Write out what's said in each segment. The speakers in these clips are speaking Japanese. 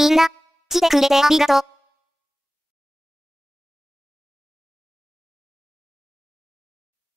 みんな、来てくれてありがとう。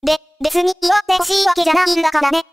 で、別に祝ってほしいわけじゃないんだからね。